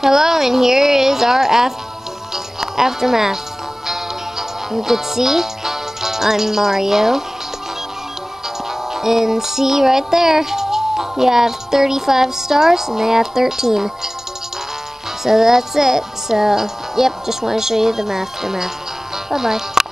Hello, and here is our af aftermath. You could see I'm Mario. And see right there, you have 35 stars and they have 13. So that's it. So, yep, just want to show you the aftermath. Bye-bye.